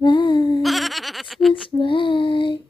Bye. Bye.